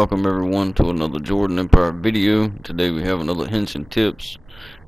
Welcome everyone to another Jordan Empire video. Today we have another hints and tips.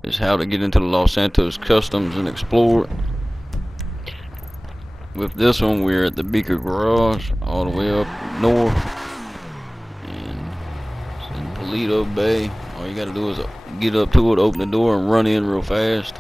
Is how to get into the Los Santos Customs and explore. With this one we're at the Beeker Garage all the way up north. And it's in Paleto Bay. All you gotta do is get up to it, open the door and run in real fast.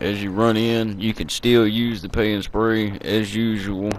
As you run in, you can still use the pay and spray as usual.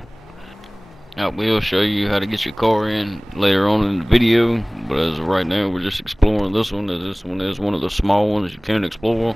I will show you how to get your car in later on in the video, but as of right now, we're just exploring this one. As this one is one of the small ones you can explore.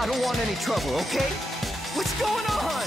I don't want any trouble, okay? What's going on?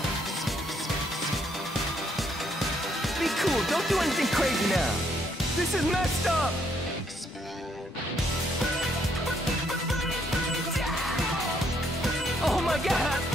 Be cool, don't do anything crazy now. This is messed up. Oh my god!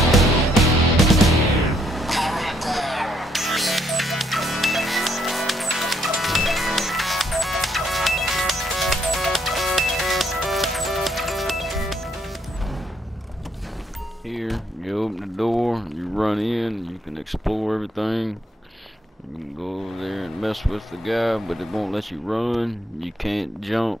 Guy, but it won't let you run. You can't jump,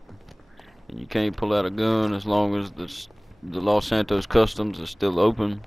and you can't pull out a gun as long as the the Los Santos Customs is still open.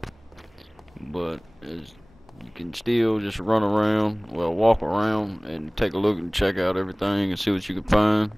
But you can still just run around, well, walk around and take a look and check out everything and see what you can find.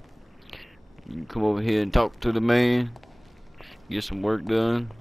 You can come over here and talk to the man, get some work done.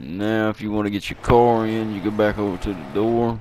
Now, if you want to get your car in, you go back over to the door.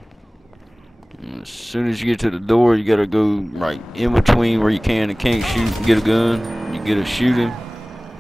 As soon as you get to the door, you gotta go right in between where you can and can't shoot and get a gun. You get a shooting,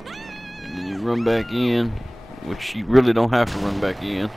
and then you run back in, which you really don't have to run back in.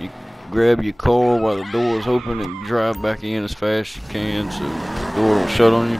You grab your car while the door is open and drive back in as fast as you can so the door don't shut on you.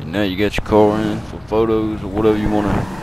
And now you got your car in for photos or whatever you want to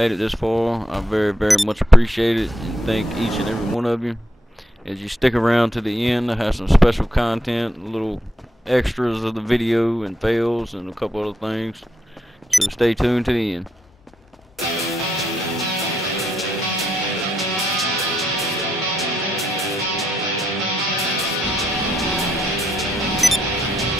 made it this far, I very, very much appreciate it and thank each and every one of you. As you stick around to the end, I have some special content, little extras of the video and fails and a couple other things. So stay tuned to the end.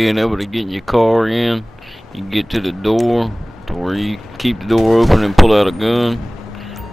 Being able to get in your car in, you get to the door to where you keep the door open and pull out a gun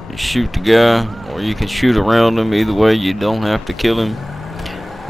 and shoot the guy, or you can shoot around him. Either way, you don't have to kill him.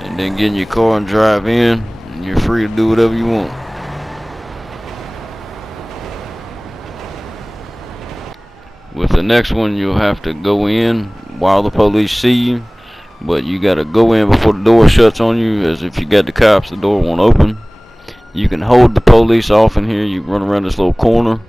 And then get in your car and drive in, and you're free to do whatever you want. With the next one, you'll have to go in while the police see you. But you gotta go in before the door shuts on you, as if you got the cops, the door won't open. You can hold the police off in here. You run around this little corner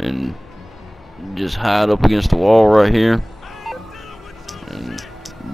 and just hide up against the wall right here. And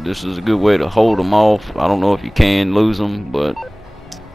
this is a good way to hold them off. I don't know if you can lose them, but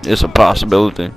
it's a possibility.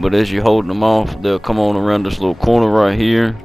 But as you're holding them off, they'll come on around this little corner right here,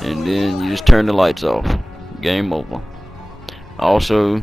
and then you just turn the lights off. Game over. Also,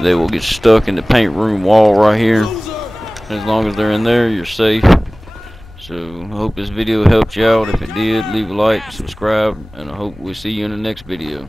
they will get stuck in the paint room wall right here. As long as they're in there, you're safe. So, I hope this video helped you out. If it did, leave a like, subscribe, and I hope we'll see you in the next video.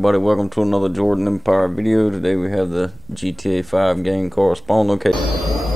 Everybody, welcome to another Jordan Empire video. Today we have the GTA 5 game correspondent location.